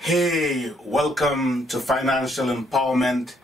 Hey, welcome to Financial Empowerment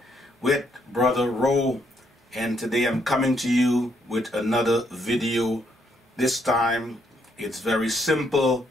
with Brother Ro. And today I'm coming to you with another video. This time it's very simple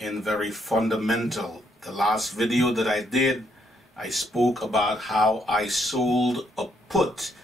and very fundamental. The last video that I did, I spoke about how I sold a put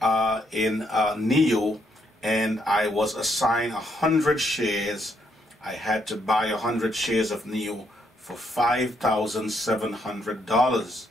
uh, in uh, NIO and I was assigned 100 shares. I had to buy 100 shares of NIO for $5,700.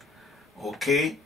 Okay?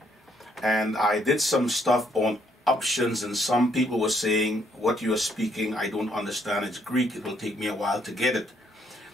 And I did some stuff on options, and some people were saying, What you are speaking, I don't understand. It's Greek. It will take me a while to get it.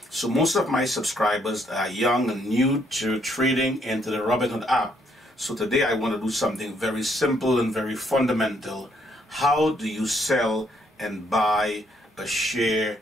So, most of my subscribers are young and new to trading into the Robinhood app. So, today I want to do something very simple and very fundamental. How do you sell and buy a share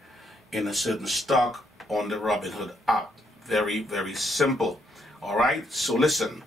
in a certain stock on the Robinhood app? Very, very simple. All right, so listen,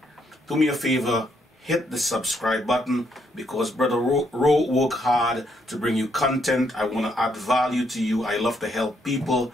do me a favor, hit the subscribe button because Brother Ro, Ro work hard to bring you content. I want to add value to you. I love to help people.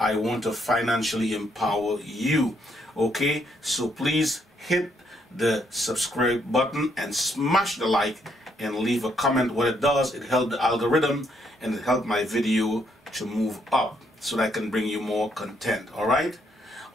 I want to financially empower you. Okay, so please hit the subscribe button and smash the like and leave a comment. What it does, it helps the algorithm and it helps my video to move up so that I can bring you more content. All right.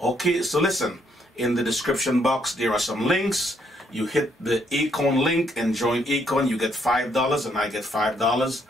Okay, so listen, in the description box there are some links. You hit the Acorn link and join Acorn, you get $5 and I get $5.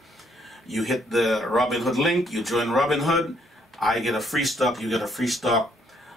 You hit the Robinhood link, you join Robinhood, I get a free stock, you get a free stock.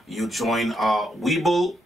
You join uh, Webull,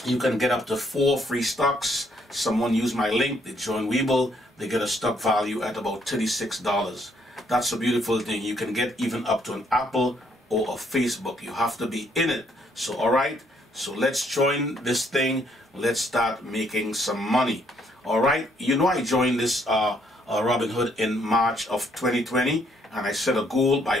you can get up to four free stocks. Someone use my link, they join Webull, they get a stock value at about $36. That's a beautiful thing. You can get even up to an Apple or a Facebook. You have to be in it. So, all right. So let's join this thing. Let's start making some money. All right. You know, I joined this uh, uh, Robinhood in March of 2020, and I set a goal by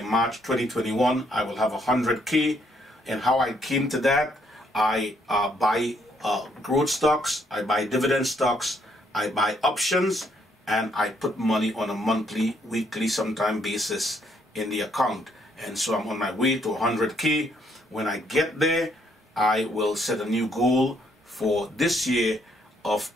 March 2021. I will have 100k. And how I came to that, I uh, buy uh, growth stocks, I buy dividend stocks, I buy options, and I put money on a monthly, weekly, sometime basis in the account and so I'm on my way to 100k. When I get there, I will set a new goal for this year of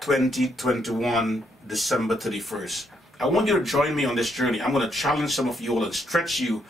2021 December 31st. I want you to join me on this journey. I'm going to challenge some of you all and stretch you.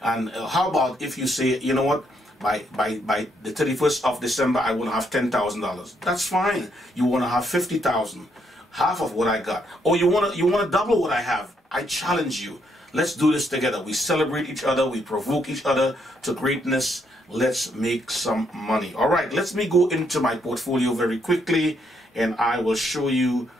And uh, how about if you say, you know what, by by by the 31st of December, I want to have ten thousand dollars. That's fine. You want to have fifty thousand, half of what I got, or you want to you want to double what I have. I challenge you. Let's do this together. We celebrate each other. We provoke each other to greatness. Let's make some money. All right, let's me go into my portfolio very quickly and I will show you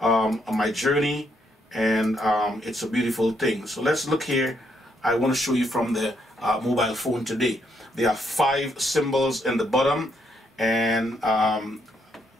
um, my journey and um, it's a beautiful thing. So let's look here. I want to show you from the uh, mobile phone today. There are five symbols in the bottom and um,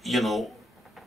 you know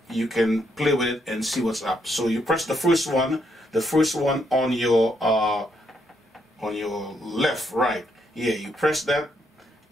you can play with it and see what's up. So you press the first one the first one on your uh, on your left right. Here you press that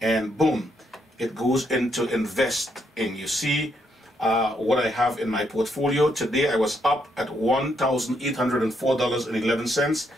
and boom it goes into invest in. You see uh, what I have in my portfolio. Today I was up at $1,804.11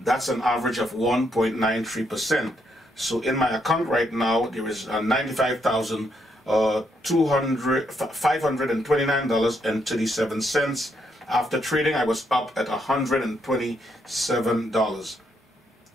that's an average of 1.93 percent. So in my account right now there is uh, 95,000 uh, $529.37 after trading, I was up at $127.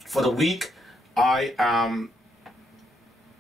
For the week, I am,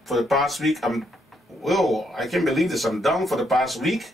for the past week, I'm, whoa, I can't believe this. I'm down for the past week.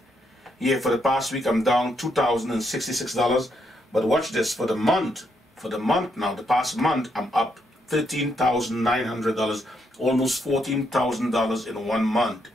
Yeah, for the past week, I'm down $2,066. But watch this, for the month, for the month now, the past month, I'm up $13,900, almost $14,000 in one month.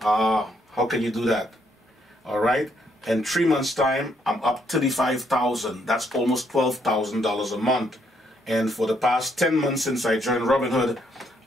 Uh, how can you do that? All right in three months time i'm up 35000 that's almost $12000 a month. And for the past 10 months since i joined robinhood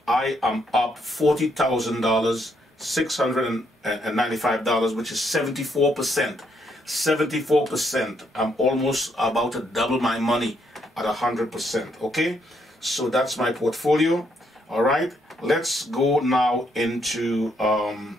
i am up $40000 $695 which is 74% 74% i'm almost about to double my money at 100% okay? So that's my portfolio. All right let's go now into um,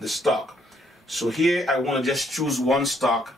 the stock so here I want to just choose one stock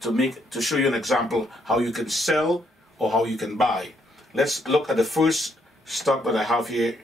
to make to show you an example how you can sell or how you can buy. Let's look at the first stock that I have here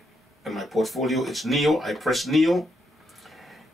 in my portfolio. It's NIO. I press NIO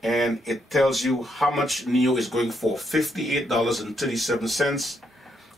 and it tells you how much NIO is going for. $58.37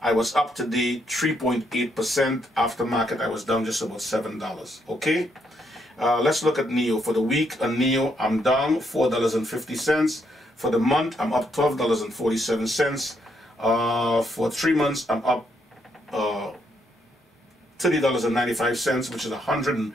I was up today 3.8% after market I was down just about $7 okay? Uh, let's look at NIO. For the week on NIO, I'm down $4.50 for the month I'm up $12.47 uh, for three months I'm up uh, $30.95 which is $112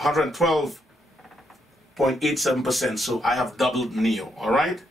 112.87% so I have doubled NIO, alright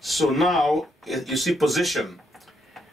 so now you see position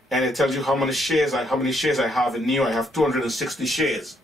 and it tells you how many shares I how many shares I have in NIO. I have 260 shares.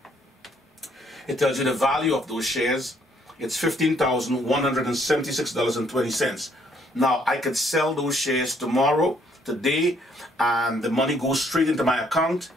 It tells you the value of those shares it's $15,176.20 now I could sell those shares tomorrow today and the money goes straight into my account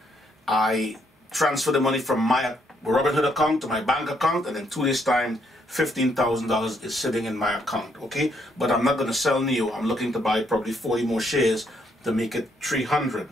I transfer the money from my Robinhood account to my bank account and in two days time $15,000 is sitting in my account, okay? But I'm not going to sell NIO. I'm looking to buy probably 40 more shares to make it 300.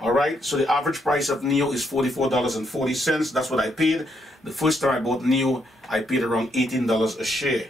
All right, so the average price of NIO is $44.40. That's what I paid. The first time I bought NIO, I paid around $18 a share.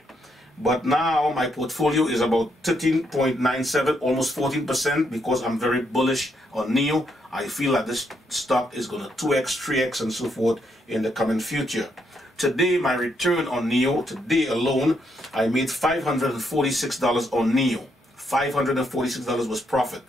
But now my portfolio is about 13.97, almost 14% because I'm very bullish on NIO. I feel that this stock is going to 2x, 3x and so forth in the coming future. Today, my return on NIO, today alone, I made $546 on NIO. $546 was profit.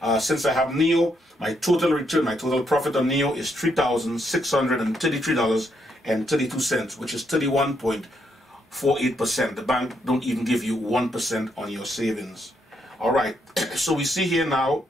Uh, since I have NIO, my total return, my total profit on NIO is $3,633.32, which is 31.48%. The bank don't even give you 1% on your savings. All right, so we see here now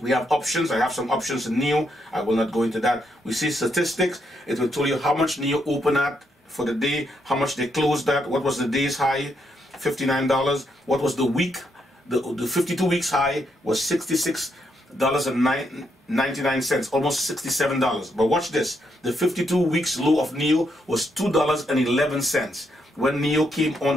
we have options. I have some options in NIO. I will not go into that. We see statistics. It will tell you how much NIO open at for the day, how much they closed at, what was the day's high, $59. What was the week? the, the 52 weeks high was $66.99, almost $67. But watch this. The 52 weeks low of NIO was $2.11. When NIO came on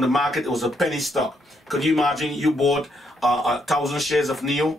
the market, it was a penny stock. Could you imagine you bought uh, a thousand shares of NIO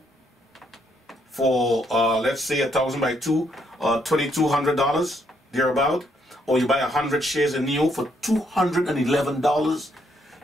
for, uh, let's say, a thousand by two, uh, $2,200 thereabout? Or you buy 100 shares of NIO for $211?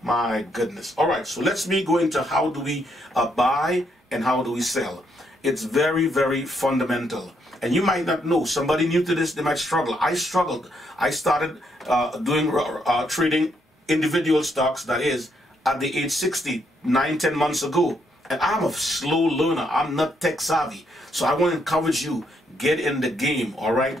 My goodness! All right, so let's me go into how do we uh, buy and how do we sell. It's very very fundamental. And you might not know, somebody new to this, they might struggle. I struggled. I started uh, doing uh, uh, trading individual stocks, that is, at the age 60, nine, 10 months ago. And I'm a slow learner. I'm not tech savvy. So I want to encourage you, get in the game, all right?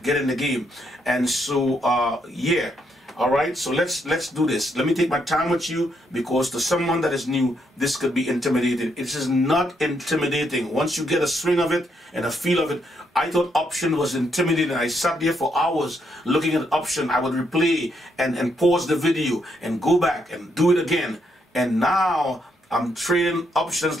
Get in the game. And so, uh, yeah. All right, so let's let's do this. Let me take my time with you because to someone that is new, this could be intimidating. It is not intimidating. Once you get a swing of it and a feel of it, I thought option was intimidating. I sat there for hours looking at option. I would replay and, and pause the video and go back and do it again. And now I'm trading options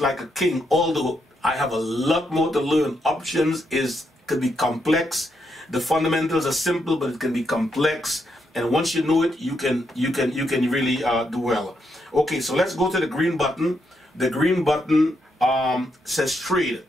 like a king, although I have a lot more to learn. Options is could be complex. The fundamentals are simple, but it can be complex. And once you know it, you can you can you can really uh, do well. Okay, so let's go to the green button. The green button um, says trade.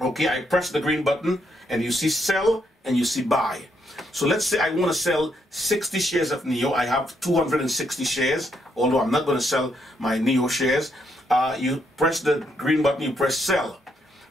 Okay, I press the green button, and you see sell and you see buy. So let's say I want to sell 60 shares of NIO I have 260 shares, although I'm not going to sell my NIO shares. Uh, you press the green button, you press sell.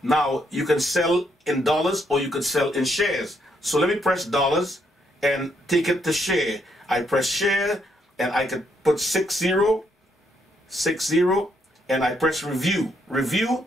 Now, you can sell in dollars or you can sell in shares. So let me press dollars and take it to share. I press share and I can put 60, 60, and I press review. Review,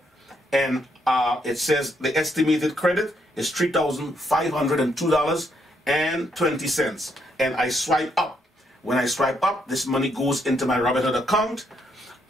and uh, it says the estimated credit is $3,502 and 20 cents. And I swipe up. When I swipe up, this money goes into my Robinhood account.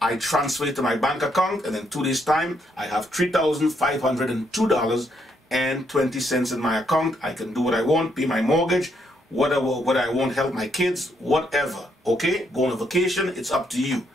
I transfer it to my bank account, and in two days' time, I have $3,502 and 20 cents in my account. I can do what I want, pay my mortgage, whatever, what I want, help my kids, whatever. Okay? Go on a vacation, it's up to you.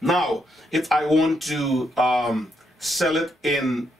Now, if I want to um, sell it in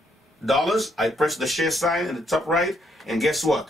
dollars, I press the share sign in the top right, and guess what?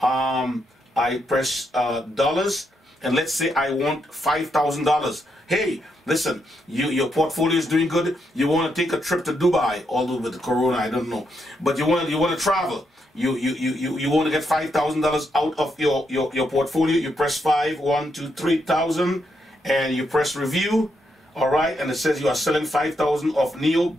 Um, I press uh, dollars, and let's say I want $5,000. Hey, listen, you, your portfolio is doing good. You want to take a trip to Dubai, although with the corona, I don't know. But you want you want to travel. You you you you, you want to get five thousand dollars out of your, your your portfolio. You press five, one, two, three thousand, and you press review all right and it says you are selling 5000 of NIO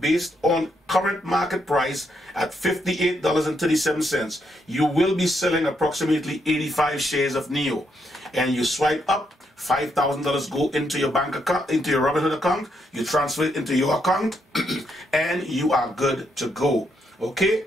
based on current market price at $58.37 you will be selling approximately 85 shares of NIO and you swipe up $5,000 go into your bank account, into your Robinhood account. You transfer it into your account and you are good to go. Okay?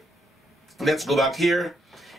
Let's go back here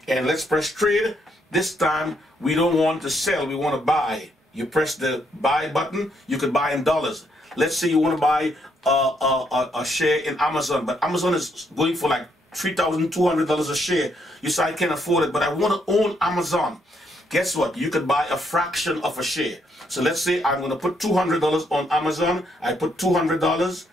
and let's press trade. This time we don't want to sell, we want to buy. You press the buy button, you could buy in dollars. Let's say you want to buy a, a, a, a share in Amazon, but Amazon is going for like $3,200 a share. You say, I can't afford it, but I want to own Amazon guess what? You could buy a fraction of a share. So let's say I'm going to put $200 on Amazon. I put $200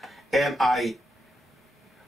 and I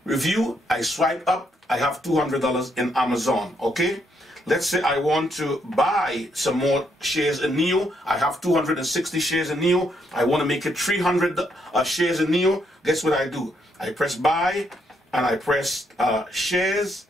review, I swipe up, I have $200 in Amazon, okay? Let's say I want to buy some more shares in NIO. I have 260 shares in NIO. I want to make it 300 uh, shares in NIO. Guess what I do? I press buy and I press uh, shares.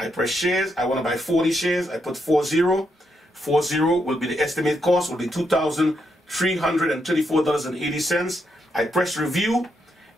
I press shares. I want to buy 40 shares. I put 40. 40 will be the estimate cost, will be $2,334.80. I press review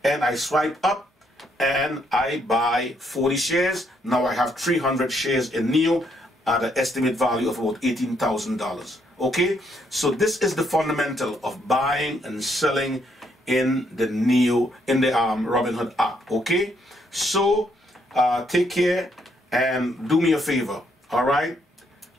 and I swipe up and I buy 40 shares. Now I have 300 shares in NIO at an estimate value of about $18,000. Okay, so this is the fundamental of buying and selling in the NIO, in the um, Robinhood app. Okay, so uh, take care and do me a favor. All right,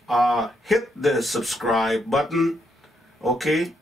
uh, hit the subscribe button okay?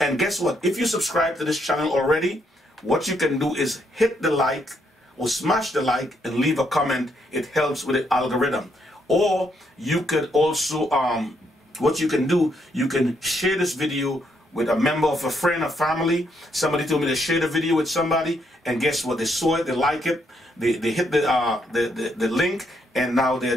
And guess what? If you subscribe to this channel already what you can do is hit the like or smash the like and leave a comment. It helps with the algorithm. Or you could also um, what you can do you can share this video with a member of a friend or family. Somebody told me to share the video with somebody and guess what? They saw it they like it they, they hit the, uh, the, the, the link and now they're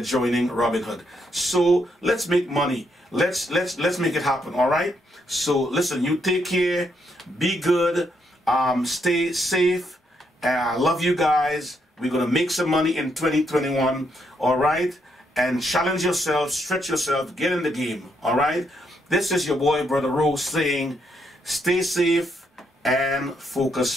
joining Robinhood. So let's make money. Let's let's let's make it happen. All right. So listen, you take care, be good, um, stay safe. And I love you guys. We're gonna make some money in 2021. All right. And challenge yourself, stretch yourself, get in the game. All right. This is your boy, brother Rose, saying, stay safe and focus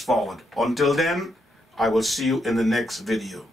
forward. Until then, I will see you in the next video.